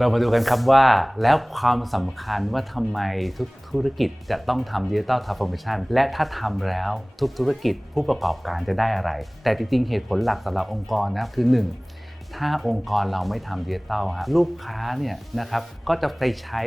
เรามาดูกันครับว่าแล้วความสำคัญว่าทำไมทุกธุรกิจจะต้องทำดิจิตอลทรานส์ฟอร์เมชันและถ้าทำแล้วทุกธุรกิจผู้ประกอบการจะได้อะไร แต่จริงๆ เหตุผลหลักสำหรับองค์กรนะครับคือ 1 ถ้าองค์กรเราไม่ทำดิจิตอลฮะลูกค้าเนี่ยนะครับก็จะไปใช้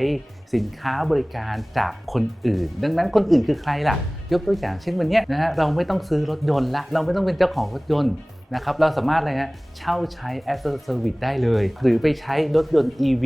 สินค้าบริการจากคนอื่น ดังนั้นคนอื่นคือใครล่ะ ยกตัวอย่างเช่นวันเนี้ยนะฮะเราไม่ต้องซื้อรถยนต์ละเราไม่ต้องเป็นเจ้าของรถยนต์ นะครับเราสามารถอะไรฮะเช่าใช้ as a service ได้เลย หรือไปใช้รถยนต์ EV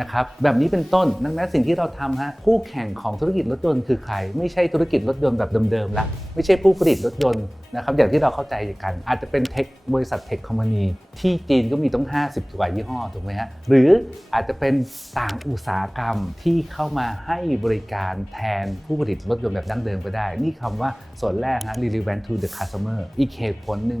นะครับแบบนี้เป็นต้นดังนั้นสิ่งที่เราทำฮะคู่แข่งของธุรกิจรถยนต์คือใคร ไม่ใช่ธุรกิจรถยนต์แบบเดิมๆแล้วไม่ใช่ผู้ผลิตรถยนต์ นะครับอย่างที่เราเข้าใจกัน อาจจะเป็นเทคบริษัทเทคคอมพานีที่จีนก็มีต้อง 50กว่ายี่ห้อถูกไหมฮะหรืออาจจะเป็นต่างอุตสาหกรรมที่เข้ามาให้บริการแทนผู้ผลิตรถยนต์แบบดั้งเดิมก็ได้ นี่คำว่าส่วนแรกฮะ relevant to the customer อีกเหตุผลหนึ่ง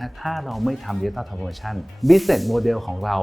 ฮะถ้าเราไม่ทำ digital transformation business model ของเรา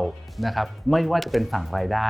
นะครับไม่ว่าจะเป็นฝั่งรายได้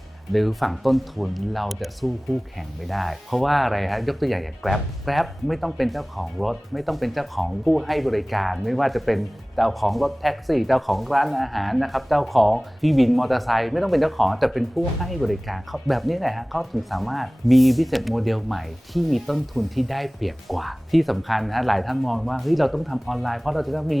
หรือฝั่งต้นทุนเราจะสู้คู่แข่งไม่ได้ เพราะว่าอะไรฮะยกตัวอย่างอย่าง Grab Grab ไม่ต้องเป็นเจ้าของรถ ไม่ต้องเป็นเจ้าของผู้ให้บริการ ไม่ว่าจะเป็นเจ้าของรถแท็กซี่ เจ้าของร้านอาหารนะครับเจ้าของพี่วินมอเตอร์ไซค์ไม่ต้องเป็นเจ้าของแต่เป็นผู้ให้บริการเขาแบบนี้แหละฮะเขาถึงสามารถมี business model ใหม่ ที่มีต้นทุนที่ได้เปรียบกว่า ที่สำคัญนะฮะหลายท่านมองว่าเฮ้ยเราต้องทำออนไลน์เพราะเราจะต้องมี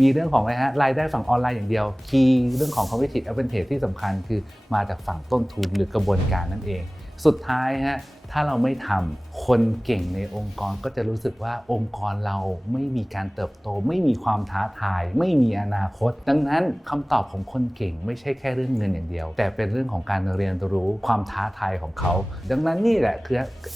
มีเรื่องของอะไรฮะรายได้ฝั่งออนไลน์อย่างเดียวคีย์เรื่องของ competitive advantage ที่สำคัญคือมาจากฝั่งต้นทุนรือกระบวนการนั่นเอง สุดท้ายฮะถ้าเราไม่ทำคนเก่งในองค์กรก็จะรู้สึกว่าองค์กรเราไม่มีการเติบโต ไม่มีความท้าทาย ไม่มีอนาคต ดังนั้นคำตอบของคนเก่งไม่ใช่แค่เรื่องเงินอย่างเดียว แต่เป็นเรื่องของการเรียนรู้ความท้าทายของเขา ดังนั้นนี่แหละคือ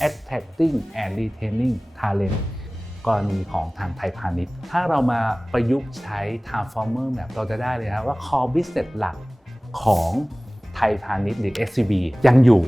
attracting and retaining talent กรณีของทางไทยพาณิชย์ ถ้าเรามาประยุกต์ใช้ Transformer Map เราจะได้เลยนะว่า core business หลักของ ไทยพาณิชย์หรือ SCB ยังอยู่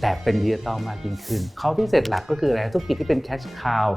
แต่เป็นดิจิตอลมากยิ่งขึ้นเขาพิเศษหลักก็คืออะไรธุรกิจที่เป็น cash cow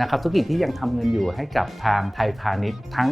นะครับธุรกิจที่ยังทำเงินอยู่ให้กับทางไทยพาณิชย์ทั้ง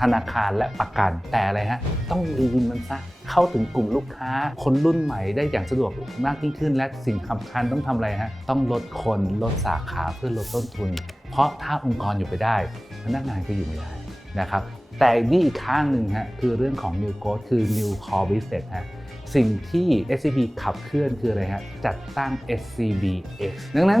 ธนาคารและประกันแต่อะไรฮะต้องรีนมันซะเข้าถึงกลุ่มลูกค้า คนรุ่นใหม่ได้อย่างสะดวกมากยิ่งขึ้น และสิ่งสำคัญต้องทำอะไรฮะต้องลดคนลดสาขาเพื่อลดต้นทุน เพราะถ้าองค์กรอยู่ไปได้พนักงานก็อยู่ไม่ได้นะครับ แต่นี่อีกข้างหนึ่งฮะคือเรื่องของ New Growth คือ New Core Business ฮะสิ่งที่ SCB ขับเคลื่อนคืออะไรฮะ จัดตั้ง SCBX ดังนั้น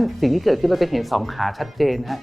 สิ่งที่เกิดขึ้นเราจะเห็น 2 ขาชัดเจนฮะ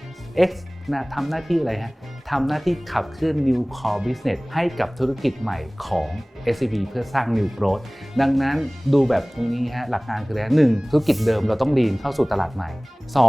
X นะทำหน้าที่อะไรฮะทำหน้าที่ขับเคลื่อน New Core Business ให้กับธุรกิจใหม่ของ SCB เพื่อสร้าง New Growth ดังนั้นดูแบบตรงนี้ฮะหลักการคืออะไรหนึ่งธุรกิจเดิมเราต้องลีนเข้าสู่ตลาดใหม่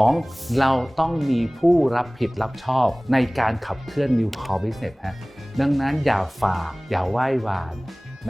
2. เราต้องมีผู้รับผิดรับชอบในการขับเคลื่อน New Core Business ฮะ ดังนั้นอย่าฝากอย่าไหว้วาน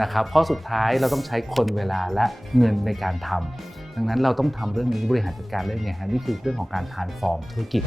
นะครับเพราะสุดท้ายเราต้องใช้คนเวลาและเงินในการทำดังนั้นเราต้องทำเรื่องนี้บริหารจัดการเรื่องนี้ฮะนี่คือเรื่องของการทานฟอร์มธุรกิจ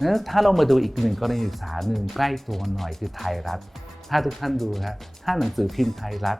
นั้นถ้าเรามาดูอีกหนึ่งกรณีศึกษาหนึ่งใกล้ตัวหน่อยคือไทยรัฐ ถ้าทุกท่านดูฮะถ้าหนังสือพิมพ์ไทยรัฐ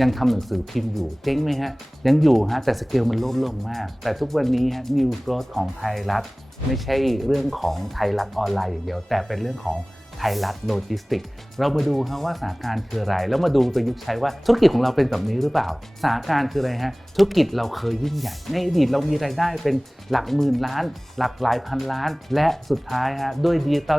ยังทำหนังสือพิมพ์อยู่เจ๊งไหมฮะยังอยู่ฮะแต่สเกลมันลดลงมาก แต่ทุกวันนี้ฮะนิวโกรธของไทยรัฐ ไม่ใช่เรื่องของไทยรัฐออนไลน์อย่างเดียว แต่เป็นเรื่องของ ไทยรัฐโลจิสติกเรามาดูครับว่าสถานการณ์คืออะไร แล้วมาดูประยุกต์ใช้ว่าธุรกิจของเราเป็นแบบนี้หรือเปล่าสถานการณ์คืออะไรฮะธุรกิจเราเคยยิ่งใหญ่ ในอดีตเรามีรายได้เป็นหลักหมื่นล้าน หลักหลายพันล้าน และสุดท้ายฮะด้วยดิจิตอล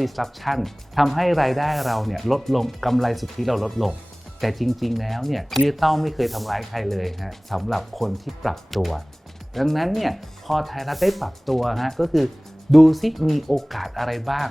ดิสรัปชันทำให้รายได้เราเนี่ยลดลงกำไรสุทธิเราลดลงแต่จริง ๆ แล้วเนี่ยดิจิตอลไม่เคยทำร้ายใครเลยฮะสำหรับคนที่ปรับตัว ดังนั้นเนี่ยพอไทยรัฐได้ปรับตัวฮะก็คือดูซิมีโอกาสอะไรบ้าง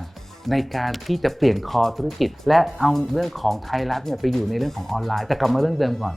ในการที่จะเปลี่ยนคอธุรกิจ และเอาเรื่องของไทยรัฐเนี่ยไปอยู่ในเรื่องของออนไลน์แต่กลับมาเรื่องเดิมก่อน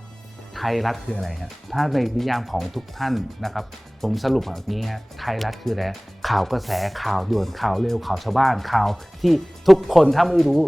ไทยรัฐคืออะไรฮะถ้าในนิยามของทุกท่านนะครับ ผมสรุปแบบนี้ฮะไทยรัฐคืออะไรข่าวกระแสข่าวด่วนข่าวเร็วข่าวชาวบ้านข่าวที่ทุกคนถ้าไม่รู้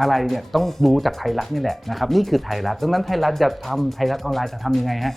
อะไรเนี่ยต้องรู้จากไทยรัฐนี่แหละนะครับนี่คือไทยรัฐดังนั้นไทยรัฐจะทำไทยรัฐออนไลน์จะทำยังไงฮะ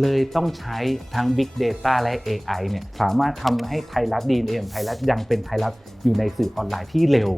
เลยต้องใช้ทั้ง Big Data และ AI เนี่ยสามารถทำให้ไทยรัฐ DNA ของไทยรัฐยังเป็นไทยรัฐอยู่ในสื่อออนไลน์ที่เร็ว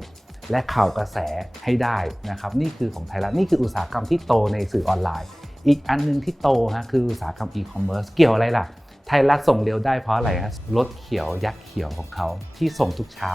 และข่าวกระแสให้ได้นะครับนี่คือของไทยรัฐนี่คืออุตสาหกรรมที่โตในสื่อออนไลน์ อีกอันหนึงที่โตฮะคืออุตสาหกรรมอีคอมเมิร์ซเกี่ยวอะไรล่ะไทยรัฐส่งเร็วได้เพราะอะไรฮะรถเขียวยักษ์เขียวของเขาที่ส่งทุกเช้า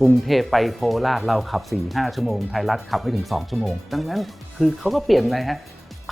กรุงเทพไปโคราชเราขับ 4-5 ชั่วโมง ไทยรัฐขับไม่ถึง 2 ชั่วโมง ดังนั้นคือเขาก็เปลี่ยนอะไรฮะ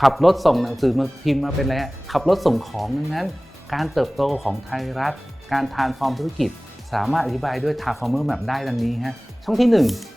ขับรถส่งหนังสือมาพิมพ์มาเป็นอะไรขับรถส่งของดังนั้น การเติบโตของไทยรัฐ การทานฟอร์มธุรกิจ สามารถอธิบายด้วย Transformer Map ได้ดังนี้ฮะช่องที่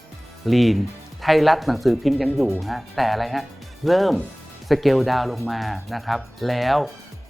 1 Lean ไทยรัฐหนังสือพิมพ์ยังอยู่ฮะแต่อะไรฮะเริ่มสเกลดาวลงมานะครับแล้ว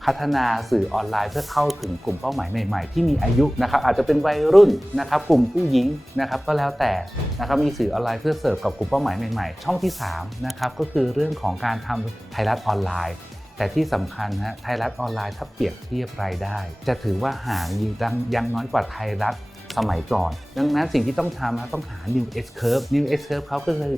พัฒนาสื่อออนไลน์เพื่อเข้าถึงกลุ่มเป้าหมายใหม่ๆ ที่มีอายุนะครับอาจจะเป็นวัยรุ่นนะครับกลุ่มผู้หญิงนะครับก็แล้วแต่นะครับมีสื่อออนไลน์เพื่อเสิร์ฟกับกลุ่มเป้าหมายใหม่ๆ ช่องที่3นะครับก็คือเรื่องของการทำไทยรัฐออนไลน์ แต่ที่สำคัญนะไทยรัฐออนไลน์ถ้าเปรียบเทียบรายได้ จะถือว่าห่างยังยังน้อยกว่าไทยรัฐสมัยก่อน ดังนั้นสิ่งที่ต้องทำนะต้องหา New S Curve New S Curve เขาก็คือ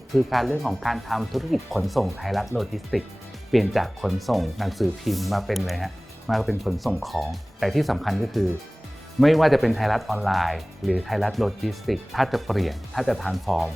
คือการเรื่องของการทำธุรกิจขนส่งไทยรัฐโลจิสติก เปลี่ยนจากขนส่งหนังสือพิมพ์มาเป็นเลยฮะมาเป็นขนส่งของ แต่ที่สำคัญก็คือ ไม่ว่าจะเป็นไทยรัฐออนไลน์ หรือไทยรัฐโลจิสติกถ้าจะเปลี่ยนถ้าจะทานฟอร์ม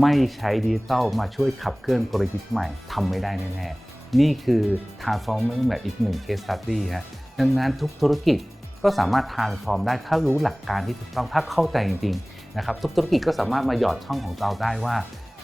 ไม่ใช้ดิจิตอลมาช่วยขับเคลื่อนกลยุทธ์ใหม่ทำไม่ได้แน่ๆนี่คือ transformer แบบอีกหนึ่ง case study ฮะดังนั้นทุกธุรกิจก็สามารถ transform ได้ถ้ารู้หลักการที่ถูกต้องถ้าเข้าใจจริงๆนะครับทุกธุรกิจก็สามารถมาหยอดช่องของเราได้ว่า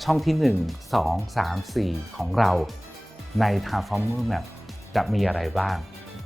ช่องที่ 1 2 3 4 ของเรา ใน transformer map จะมีอะไรบ้าง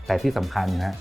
แต่ที่สำคัญนะ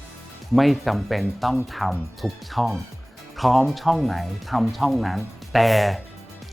ไม่จำเป็นต้องทำทุกช่อง พร้อมช่องไหนทำช่องนั้น แต่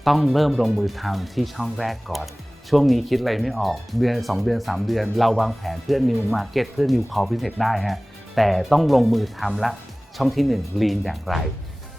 ต้องเริ่มลงมือทำที่ช่องแรกก่อน ช่วงนี้คิดอะไรไม่ออกเดือน 2 เดือน 3 เดือน เราวางแผนเพื่อ new market เพื่อ new core business ได้ฮะแต่ต้องลงมือทำละช่องที่1 lean อย่างไร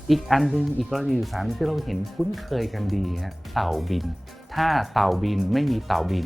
อีกอันหนึงอีกกรณีศึกษาหนึ่งที่เราเห็นคุ้นเคยกันดีฮะเต่าบิน ถ้าเต่าบินไม่มีเต่าบิน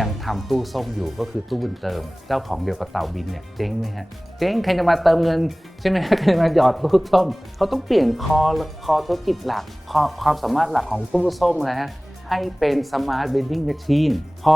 ยังทำตู้ส้มอยู่ก็คือตู้บุญเติม เจ้าของเดียวกับเต่าบินเนี่ยเจ๊งไหมฮะเจ๊งใครจะมาเติมเงินใช่ไหมใครจะมาหยอดตู้ส้มเขาต้องเปลี่ยนคอคอธุรกิจหลักคอความสามารถหลักของตู้ส้มนะฮะให้เป็นสมาร์ทเบ d ดิ้งแมชชีนพอ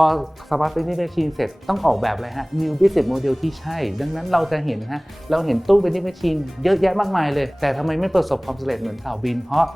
สมาร์ทเบ d ดิ้งแมชชีนเสร็จต้องออกแบบอะไรฮะ new business model ที่ใช่ ดังนั้นเราจะเห็นฮะ เราเห็นตู้เบ d ดิ้งแมชชีนเยอะแยะมากมายเลย แต่ทำไมไม่ประสบความสำเร็จเหมือนเต่าบิน เพราะ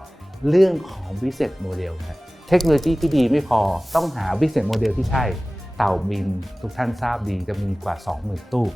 เรื่องของ business model ฮะเทคโนโลยีที่ดีไม่พอต้องหา business model ที่ใช่ เต่าบินทุกท่านทราบดีจะมีกว่า 20,000 ตู้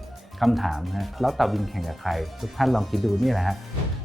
คำถามฮะแล้วเต่าบินแข่งกับใคร ทุกท่านลองคิดดูนี่แหละฮะ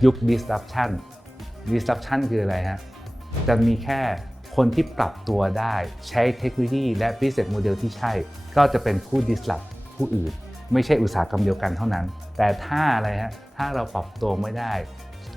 ยุค disruption disruption คืออะไรฮะจะมีแค่คนที่ปรับตัวได้ใช้เทคโนโลยีและ business model ที่ใช่ ก็จะเป็นผู้ disrupt ผู้อื่น ไม่ใช่อุตสาหกรรมเดียวกันเท่านั้น แต่ถ้าอะไรฮะถ้าเราปรับตัวไม่ได้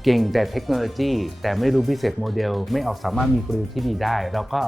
เก่งแต่เทคโนโลยีแต่ไม่รู้ business model ไม่ออกสามารถมีกลยุทธ์ที่ดีได้ เราก็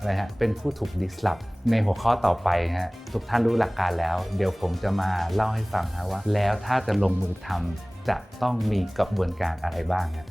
อะไรฮะเป็นผู้ถูกดิสลอฟในหัวข้อต่อไปฮะทุกท่านรู้หลักการแล้ว เดี๋ยวผมจะมาเล่าให้ฟังฮะว่า แล้วถ้าจะลงมือทำจะต้องมีกระบวนการอะไรบ้างฮะ